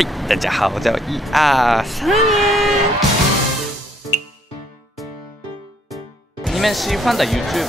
嗨，大家好，我叫一二三。你们喜欢的 YouTube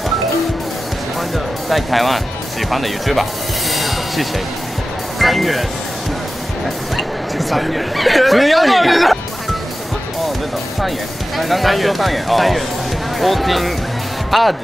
喜欢的在台湾喜欢的 YouTube 是谁？三元，三元，只有你。哦，对的，三元，刚刚说三元哦。三元，我听阿迪，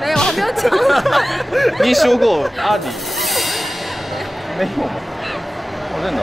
没有，我还没有讲。你说过阿迪，没有吗？哦，真的，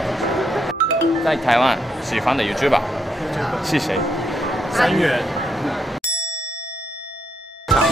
在台湾喜欢的 YouTube 是谁？三元，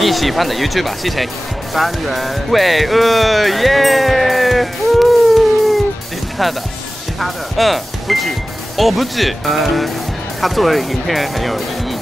你喜欢的 YouTube 是谁？三元，喂，呃耶！呼其他的，其他的嗯，不止，哦，不止。嗯，他做的影片很有意义，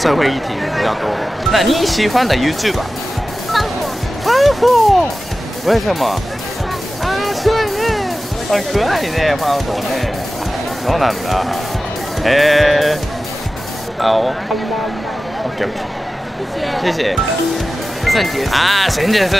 社会议题比较多。那你喜欢的 YouTube 放火。胖虎，为什么？啊，帅呢，很可爱呢，胖虎呢。そうなんだ。へえー、青？オッケーオッケー。ん。あ圣杰斯啊圣杰斯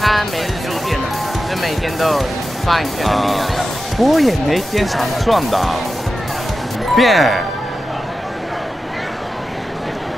他每日出片嘛就每天都有放影片的力量我也没点想赚的变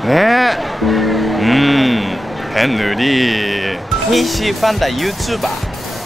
ね。うん。ヘンリー西フんンダ。YouTuber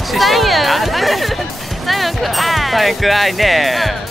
三ん可爱。三元可爱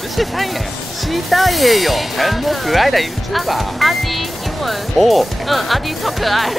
是三元，其他也有很多可爱的 YouTuber。啊阿迪英文。哦，嗯，阿迪超可爱。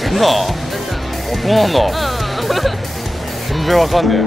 真的？真的。哦，そうなんだ。嗯。全然わかんねえ。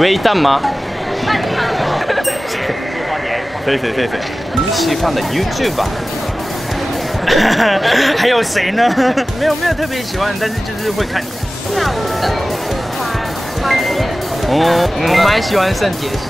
微蛋吗？谢谢谢谢。你喜欢的 YouTuber 还有谁呢？没有没有特别喜欢，但是就是会看。哦，我蛮喜欢圣洁石，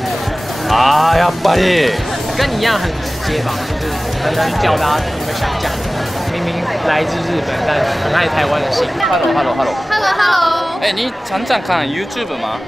啊，やっぱり。跟你一样很直接吧，就是很能表达你们想讲的。明明来自日本，但很爱台湾的心。 Hello Hello Hello。 Hello Hello。哎，你常常看 YouTube 吗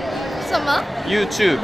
什么？YouTube。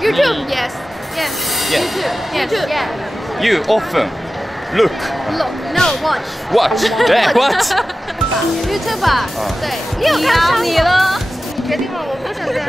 ？YouTube 你 Yes Yes Yes. YouTube YouTube Yeah You often look Look No Watch watch 对 what？ YouTuber 对，你有看上你了？ 你决定了，我不想这样。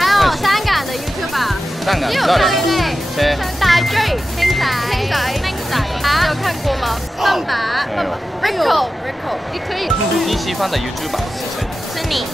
还有香港的 YouTuber，香港你有看对？谁？大 J 星仔。星仔。星仔。啊，有看过吗？笨爸笨爸 Rico Rico，你可以你喜欢的 YouTuber 是谁？是你。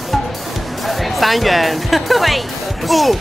三元，会不，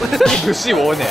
不是我呢。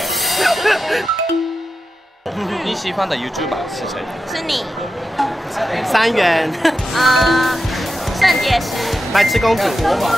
你喜欢的 YouTuber 是谁？是你。三元，啊，圣洁石白痴公主，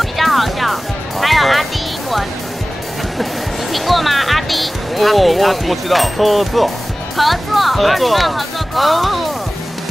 比较好笑，还有阿迪英文，你听过吗？阿迪哦，我我知道。合作。合作，合作哦你们有合作过？哦，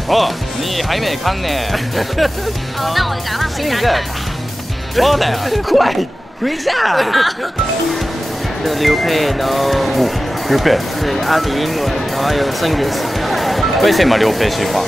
哦，你还没看呢。哦，那我赶快回家看。そうだよ。快，回家。的刘佩，然后哦，刘备。对阿迪英文，然后还有圣洁石。为什么刘备喜欢？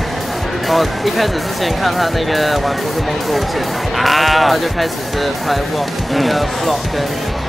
然后一开始是先看他那个玩 Pokemon Go 先，然后就开始是拍 vlog 那个 vlog 跟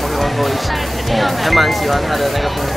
Pokemon Go 一起，还蛮喜欢他的那个风格，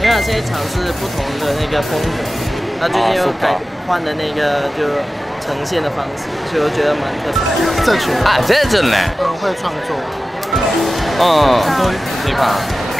因为他现在尝试不同的那个风格，他最近又改换的那个就呈现的方式，所以我觉得蛮特别。这群啊，这真呢。很会创作，嗯，喜欢。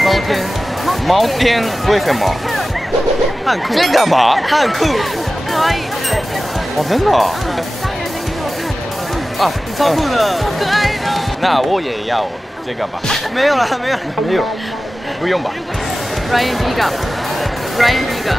猫天，猫天。为什么？他很酷，这干嘛？他很酷，哦，真的哦。啊，超酷的。好可爱的。那我也要这个吧。没有了，没有。没有，不用吧？Ryan Vega，Ryan Vega，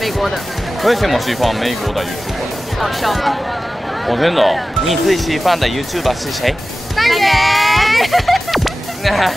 美国的，为什么喜欢美国的 YouTuber？好笑吗？我真的哦。你最喜欢的 YouTuber 是谁？三元，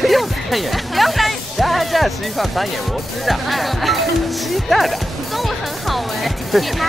不用三眼，不用三元，大家喜欢三爷，我知道。其他的你中文很好哎。其他，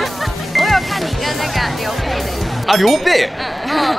我有看你跟那个刘备的，啊，刘备，嗯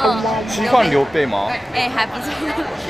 嗯喜欢刘备吗？哎，还不错，去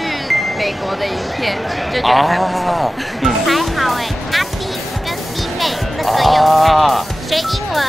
美国的影片，就觉得还不错。啊，嗯，还好哎，阿弟跟弟妹那个有啊，学英文，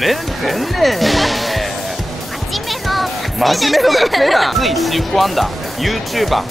认真呢。马弟妹喽，真面目真的。最喜欢的 YouTuber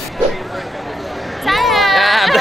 三啊，人，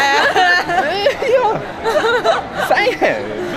没有，三眼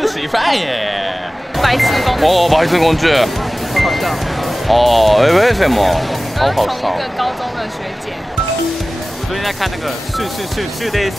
不喜欢耶。白痴公主，哦，白痴公主。好好笑。哦，哎为什么？好好笑同一。个高中的学姐， 最近在看那个是是是是 days，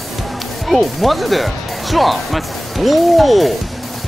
哦，マジで？是吗？吗？哦，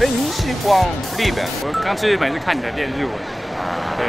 哎，你喜欢日本？我刚去日本是看你的练日文，对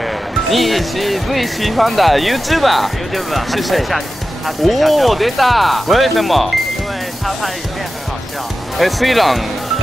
你是最喜欢的 YouTuber？ ，YouTube 啊，是谁下他哦，出た。为什么？因为他拍的影片很好笑，哎，虽然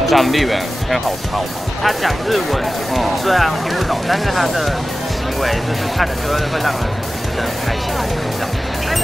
讲日文很好笑嘛，他讲日文嗯虽然听不懂，但是他的行为就是看了就会会让人觉得很开心很笑。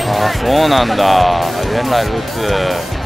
啊，そうなんだ。原来如此。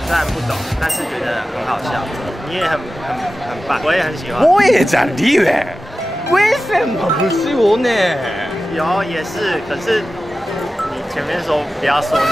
虽然不懂，但是觉得很好笑。你也很很很棒，我也很喜欢。我也讲日文。为什么不是我呢？有也是，可是你前面说不要说你。